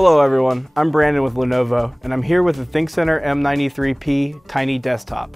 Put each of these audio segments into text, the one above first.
Hello everyone, I'm Brandon with Lenovo, and I'm here with the ThinkCentre M93P Tiny Desktop.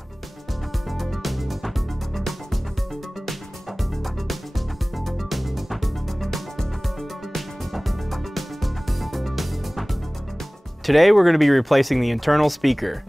Today we're going to be replacing the internal speaker.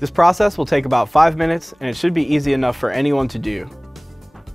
This process will take about 5 minutes and it should be easy enough for anyone to do.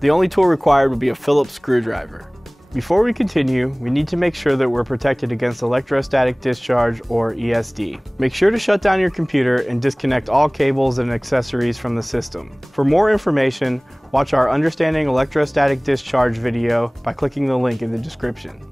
The only tool required will be a Phillips screwdriver. Before we continue, we need to make sure that we're protected against electrostatic discharge or ESD. Make sure to shut down your computer and disconnect all cables and accessories from the system. For more information, watch our Understanding Electrostatic Discharge video by clicking the link in the description.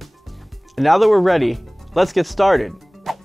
And now that we're ready, let's get started.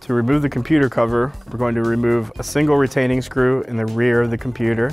To remove the computer cover, we're going to remove a single retaining screw in the rear of the computer.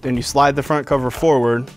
Then you slide the front cover forward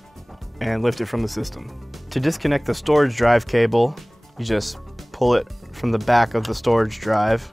and lift it from the system. To disconnect the storage drive cable, you just pull it from the back of the storage drive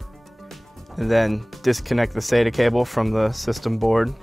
and then disconnect the SATA cable from the system board.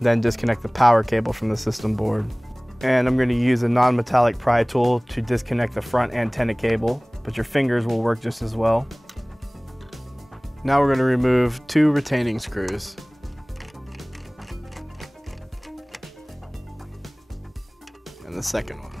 Then disconnect the power cable from the system board and I'm going to use a non-metallic pry tool to disconnect the front antenna cable, but your fingers will work just as well. Now we're going to remove two retaining screws. And the second one.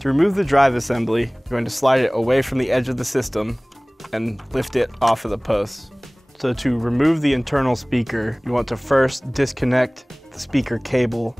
To remove the drive assembly, you're going to slide it away from the edge of the system and lift it off of the post. So to remove the internal speaker, you want to first disconnect the speaker cable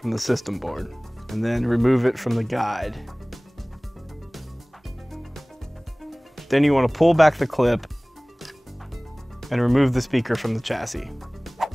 from the system board and then remove it from the guide. Then you want to pull back the clip and remove the speaker from the chassis.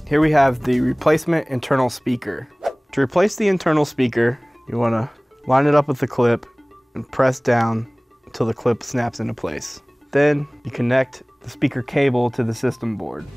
Here we have the replacement internal speaker. To replace the internal speaker, you want to line it up with the clip and press down until the clip snaps into place. Then you connect the speaker cable to the system board.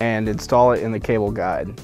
and install it in the cable guide.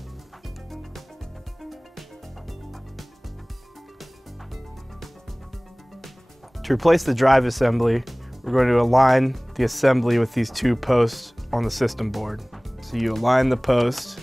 To replace the drive assembly, we're going to align the assembly with these two posts on the system board. So you align the post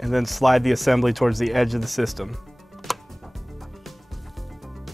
and then slide the assembly towards the edge of the system.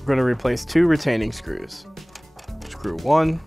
We're going to replace two retaining screws. Screw one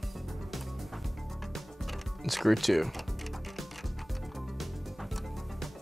and screw two.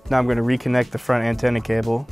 Now I'm going to reconnect the front antenna cable.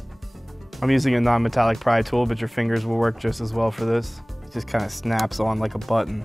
I'm using a non-metallic pry tool, but your fingers will work just as well for this. It just kind of snaps on like a button.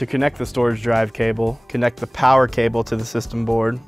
To connect the storage drive cable, connect the power cable to the system board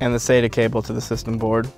and the SATA cable to the system board.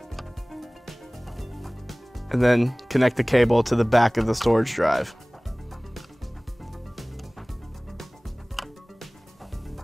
And then connect the cable to the back of the storage drive.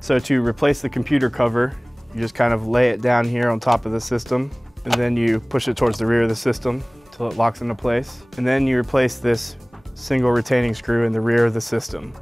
So to replace the computer cover, you just kind of lay it down here on top of the system and then you push it towards the rear of the system until it locks into place. And then you replace this single retaining screw in the rear of the system.